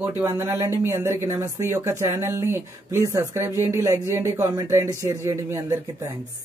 కోటి వందనాలండి. మీ అందరికి నమస్తే. ఈ యొక్క ఛానల్ని ప్లీజ్ సబ్స్క్రైబ్ చేయండి లైక్ చేయండి కామెంట్ రాయండి షేర్ చేయండి. మీ అందరికి thanks.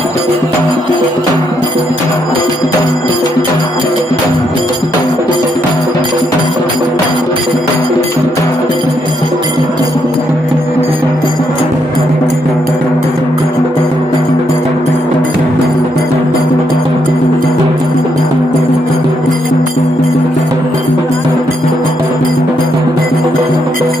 Thank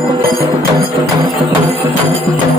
you.